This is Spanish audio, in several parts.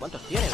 ¿Cuántos tienes?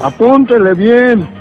Apúntele bien.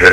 No.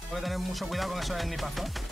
Tengo que tener mucho cuidado con esos snipazos. Está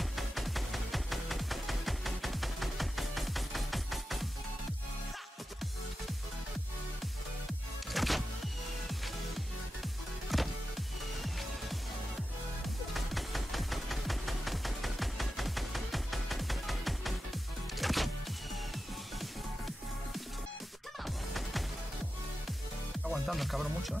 aguantando cabrón mucho. ¿eh?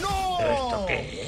¡No! ¿Esto qué